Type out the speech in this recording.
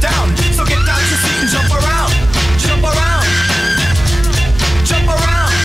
down.